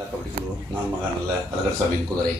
எல்லா கபடி குழு நான் மகா நல்ல அழகர் சாமியின் குதிரை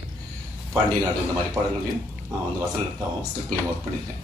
பாண்டிய நாடு இந்த மாதிரி படங்களையும் நான் வந்து வசனத்தாகவும் ஸ்கிரிப்ட்லையும் ஒர்க் பண்ணியிருக்கேன்.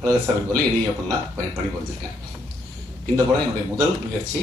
அழகர் சாமி குதிரை இணைய அப்படின்னா பணி பண்ணி புரிஞ்சிருக்கேன் இந்த படம் என்னுடைய முதல் முயற்சி.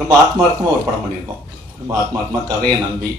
ரொம்ப ஆத்மார்த்தமாக ஒரு படம் பண்ணியிருக்கோம். ரொம்ப ஆத்மார்த்தமாக கதையை நம்பி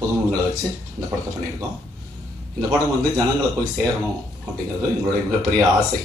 புதுமுகங்களை வச்சு இந்த படத்தை பண்ணியிருக்கோம். இந்த படம் வந்து ஜனங்களை போய் சேரணும் அப்படிங்கிறது எங்களுடைய மிகப்பெரிய ஆசை.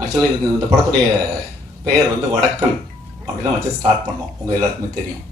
ஆக்சுவலாக இதுக்கு இந்த படத்துடைய பெயர் வந்து வடக்கன். அப்படி தான் வச்சு ஸ்டார்ட் பண்ணோம். உங்கள் எல்லாருக்குமே தெரியும்.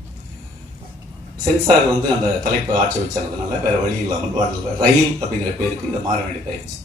சென்சார் வந்து அந்த தலைப்பு ஆட்சி வச்சதுனால வேறு வழி இல்லாமல் ரயில் அப்படிங்கிற பேருக்கு இதை மாற வேண்டியதாயிடுச்சு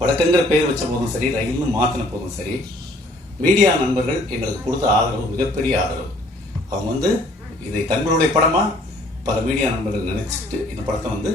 வடக்குங்கிற பேர் வச்ச போதும் சரி ரயில்னு மாற்றின போதும் சரி மீடியா நண்பர்கள் எங்களுக்கு கொடுத்த ஆதரவு மிகப்பெரிய ஆதரவு. அவங்க வந்து இதை தங்களுடைய படமாக பல மீடியா நண்பர்கள் நினச்சிட்டு இந்த படத்தை வந்து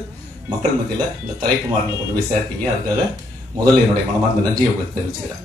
மக்கள் மத்தியில் இந்த தலைப்பு மாறங்களை கொண்டு போய் சேர்த்தீங்க. அதுக்காக முதல்ல என்னுடைய மனமார்ந்த நன்றியை உங்களுக்கு தெரிவிச்சுக்கிறேன்.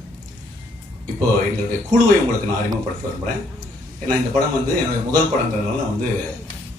இப்போ எங்களுடைய குழுவை உங்களுக்கு நான் அறிமுகப்படுத்த விரும்புகிறேன் ஏன்னா இந்த படம் வந்து என்னுடைய முதல் படங்கிறதுனால வந்து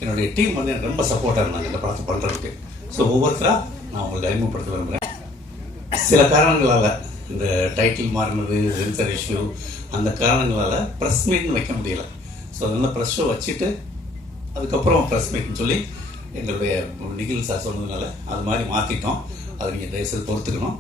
என்னுடைய டீம் வந்து எனக்கு ரொம்ப சப்போர்ட்டாக இருந்தாங்க இந்த படத்தை பண்ணுறதுக்கு ஸோ ஒவ்வொருத்தராக நான் உங்களுக்கு அறிமுகப்படுத்த விரும்புகிறேன் சில காரணங்களால் இந்த டைட்டில் மாறினது சென்சர் இஷ்யூ அந்த காரணங்களால் ப்ரெஸ் மீட்னு வைக்க முடியல. ஸோ அதனால் ப்ரெஸ் ஷோ வச்சுட்டு அதுக்கப்புறம் ப்ரெஸ் மீட்னு சொல்லி எங்களுடைய நிகில் சார் சொன்னதுனால அது மாதிரி மாற்றிட்டோம் அதை நீங்கள் தயவுசெய்து பொறுத்துக்கணும்.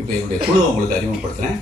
இப்போ என்னுடைய குழுவை உங்களுக்கு அறிமுகப்படுத்துகிறேன்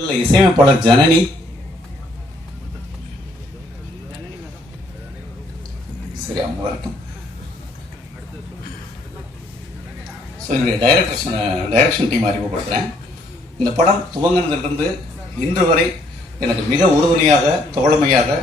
இசையமைப்பாளர் ஜனனி. சரி அவங்க வரட்டும். ஸோ என்னுடைய டைரக்டர்ஷன் டைரக்ஷன் டீம் அறிமுகப்படுத்துகிறேன் இந்த படம் துவங்கினதிலிருந்து இன்று வரை எனக்கு மிக உறுதுணையாக தோழமையாக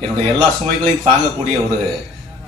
என்னுடைய எல்லா சுமைகளையும் தாங்கக்கூடிய ஒரு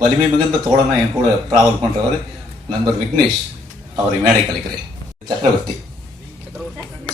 வலிமை மிகுந்த தோழனை என் கூட ட்ராவல் பண்ணுறவர் நண்பர் விக்னேஷ் அவரை மேடை கழிக்கிறேன் சக்கரவர்த்தி.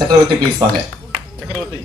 சக்கரவர்த்தி ப்ளீஸ் வாங்க. சக்கரவர்த்தி.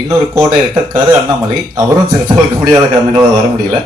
இன்னொரு கோ டைரக்டர் கரு அண்ணாமலை. அவரும் சில தவிர்க்க முடியாத காரணங்களால் வர முடியல.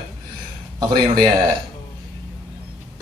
அப்புறம் என்னுடைய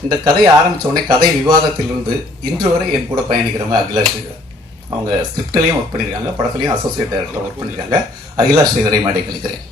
இந்த கதையை ஆரம்பிச்ச உடனே கதை விவாதத்திலிருந்து இன்று வரை என் கூட பயணிக்கிறவங்க அகிலாஷ் அவங்க ஸ்கிரிப்ட்லையும் ஒர்க் பண்ணியிருக்காங்க படத்துலையும் அசோசியேட் டைரக்டர் ஒர்க் பண்ணியிருக்காங்க. அகிலாஷ் ஸ்ரீதரை மேடை கழிக்கிறேன்.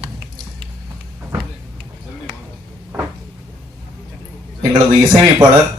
எங்களது இசையமைப்பாளர்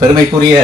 பெருமைக்குரிய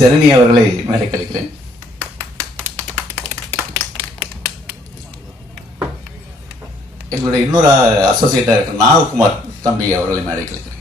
ஜனனி அவர்களை மேலே கழிக்கிறேன். எங்களுடைய இன்னொரு அசோசியேட் டைரக்டர் நாககுமார் தம்பி அவர்களை மேடை கழிக்கிறேன்.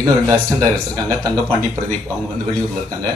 இன்னும் ரெண்டு அசிஸ்டன்ட் டைரக்டர்ஸ் இருக்காங்க தங்கப்பாண்டி பிரதீப் அவங்க வந்து வெளியூர்ல இருக்காங்க.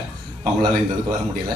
அவங்களால இந்த இதுக்கு வர முடியல.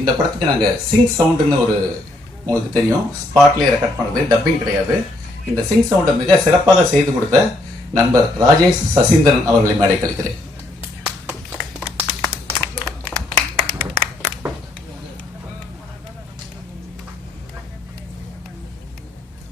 இந்த படத்துக்கு நாங்கள் சிங் சவுண்டுன்னு ஒரு உங்களுக்கு தெரியும். ஸ்பாட்லேயே ரெக்கார்ட் பண்ணுறது டப்பிங் கிடையாது. இந்த சிங் சவுண்டை மிக சிறப்பாக செய்து கொடுத்த நண்பர் ராஜேஷ் சசீந்திரன் அவர்களை மேடை கழிக்கிறேன்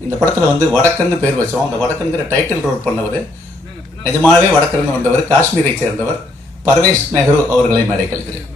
இந்த படத்தில் வந்து வடக்கன்னு பேர் வச்சோம். அந்த வடக்கன்கிற டைட்டில் ரோல் பண்ணவர் நிஜமாகவே வடக்கன்னு வந்தவர் காஷ்மீரை சேர்ந்தவர் பர்வேஷ் நெஹ்ரு அவர்களை மேடை கழிக்கிறேன்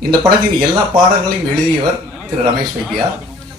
இந்த படத்தின் எல்லா பாடல்களையும் எழுதியவர் திரு ரமேஷ் வைத்தியா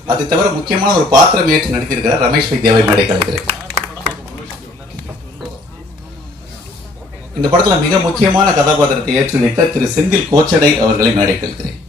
அது தவிர முக்கியமான ஒரு பாத்திரம் ஏற்று நடித்திருக்கிறார் ரமேஷ் வைத்தியாவை மேடை கழிக்கிறேன் இந்த படத்துல மிக முக்கியமான கதாபாத்திரத்தை ஏற்று நடித்த திரு செந்தில் கோச்சடை அவர்களை மேடை கழிக்கிறேன்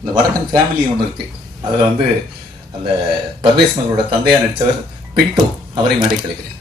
இந்த வடக்கன் ஃபேமிலி ஒன்று இருக்கு. அதில் வந்து அந்த பர்வேஸ் மகளோட தந்தையா நடித்தவர் பின்ட்டு அவரை மேடை கழிக்கிறேன்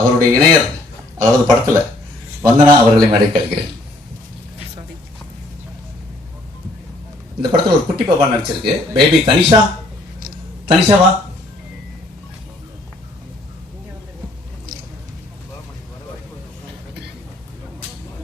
அவருடைய இணையர் அதாவது படத்துல வந்தனா அவர்களை மேடை கழிக்கிறேன் இந்த படத்துல ஒரு குட்டி பாப்பா நடிச்சிருக்கு. பேபி தனிஷா? தனிஷாவா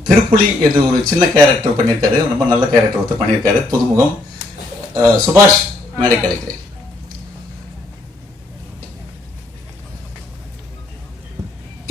திருப்புலி என்று ஒரு சின்ன கேரக்டர் பண்ணியிருக்காரு. ரொம்ப நல்ல கேரக்டர் ஒருத்தர் பண்ணியிருக்காரு. புதுமுகம். சுபாஷ் மேடை கிடைக்கிறேன்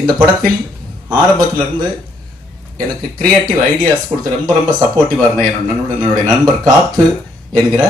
இந்த படத்தில் ஆரம்பத்திலிருந்து எனக்கு கிரியேட்டிவ் ஐடியாஸ் கொடுத்து ரொம்ப ரொம்ப சப்போர்ட்டிவாக இருந்தேன் என்னோட என்னுடைய நண்பர் காத்து என்கிற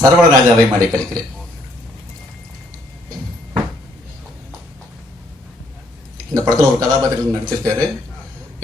சரவணராஜாவை மாடி கழிக்கிறேன் இந்த படத்தில் ஒரு கதாபாத்திரத்தில் நடிச்சிருக்காரு.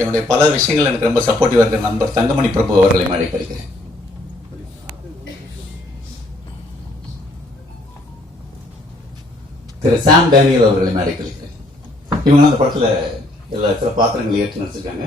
என்னுடைய பல விஷயங்கள் எனக்கு ரொம்ப சப்போர்ட்டிவாக இருக்கிற நண்பர் தங்கமணி பிரபு அவர்களை மாடி கழிக்கிறேன் திரு சாம் டேனியல் அவர்களை மேடை கழிக்கிறேன் இவங்க அந்த படத்தில் எல்லா சில பாத்திரங்களை ஏற்று நடிச்சிருக்காங்க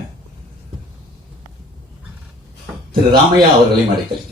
திரு ராமையா அவர்களையும் அடைக்கல்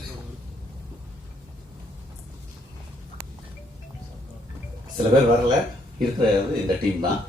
சில பேர் வரல. இருக்கிறது இந்த டீம் தான்.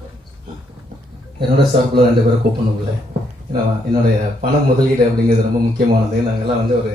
என்னோட சார்பில் ரெண்டு பேரும் கூப்பிடணும்ல ஏன்னா என்னுடைய பண முதலீடு அப்படிங்கிறது ரொம்ப முக்கியமானது. நாங்கள்லாம் வந்து ஒரு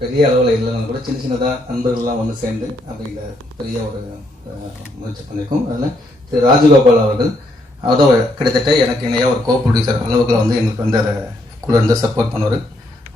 பெரிய அளவில் இல்லைனாலும் கூட சின்ன சின்னதாக நண்பர்கள்லாம் ஒன்று சேர்ந்து அப்படிங்கிற பெரிய ஒரு முயற்சி பண்ணியிருக்கோம் அதில் திரு ராஜகோபால் அவர்கள் அதோ கிட்டத்தட்ட எனக்கு இணையாக ஒரு கோ ப்ரொடியூசர் அளவுக்குள்ள வந்து எங்களுக்கு வந்து அதை கூட இருந்து சப்போர்ட் பண்ணுவார்.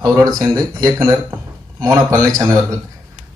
அவரோடு சேர்ந்து இயக்குனர் மோனா பழனிசாமி அவர்கள்.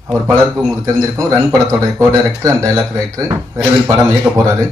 அவர் பலருக்கு உங்களுக்கு தெரிஞ்சிருக்கும். ரன் படத்தோட co director and dialogue writer விரைவில் படம் இயக்க போகிறாரு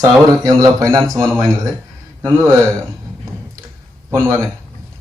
ஸோ அவர் இவங்களாம் ஃபைனான்ஸ் சம்மந்தமாங்கிறது இது வந்து பொன் வாங்க.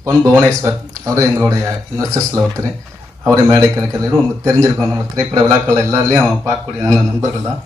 பொன் புவனேஸ்வர். அவரும் எங்களுடைய இன்வெஸ்டர்ஸில் ஒருத்தர். அவரை மேடை கிடைக்கிறது உங்களுக்கு தெரிஞ்சிருக்கும். நம்ம திரைப்பட விழாக்கள் எல்லாத்துலேயும் பார்க்கக்கூடிய நல்ல நண்பர்கள் தான்.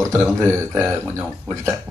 ஒருத்தரை வந்து கொஞ்சம் விட்டுட்டேன்.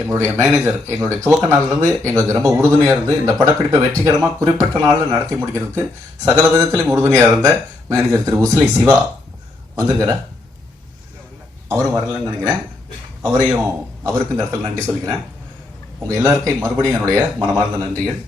எங்களுடைய மேனேஜர் எங்களுடைய துவக்க நாள்லேருந்து எங்களுக்கு ரொம்ப உறுதுணையாக இருந்து இந்த படப்பிடிப்பை வெற்றிகரமாக குறிப்பிட்ட நாளில் நடத்தி முடிக்கிறதுக்கு சகல விதத்திலும் உறுதுணையாக இருந்த மேனேஜர் திரு உசிலை சிவா வந்திருக்காரா அவரும் வரலன்னு நினைக்கிறேன். அவரையும் அவருக்கு இந்த இடத்துல நன்றி சொல்லிக்கிறேன். உங்கள் எல்லாருக்கையும் மறுபடியும் என்னுடைய மனமார்ந்த நன்றிகள்.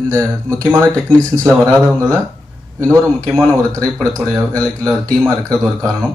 இந்த முக்கியமான டெக்னீஷியன்ஸில் வராதவங்களை இன்னொரு முக்கியமான ஒரு திரைப்படத்துடைய வேலைக்குள்ள ஒரு டீமாக இருக்கிறது ஒரு காரணம்.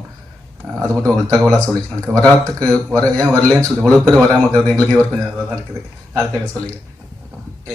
அது மட்டும் உங்களுக்கு தகவலாக சொல்லிக்கலாம் எனக்கு வராதுக்கு வர ஏன் வரலன்னு சொல்லி இவ்வளோ பேர் வராமல் இருக்கிறது எங்களுக்கே ஒரு கொஞ்சம் இதாக தான் இருக்குது. அதுக்காக சொல்லிக்கிறேன்?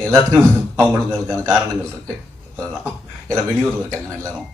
எல்லாத்துக்கும் அவங்களுக்கான காரணங்கள் இருக்குது அதுதான் எல்லாம் வெளியூரில் இருக்காங்க எல்லாரும்.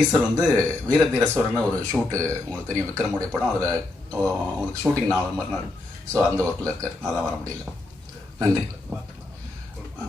ஈஸ்வர் வந்து வீரதீரஸ்வரன் ஒரு ஷூட்டு உங்களுக்கு தெரியும் விக்ரமுடைய படம். அதில் உங்களுக்கு ஷூட்டிங் நாலு மறுநாள். ஸோ அந்த ஒர்க்கில் இருக்கார். அதான் வர முடியல. நன்றி.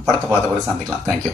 படத்தை பார்த்த பிறகு சந்திக்கலாம். தேங்க்யூ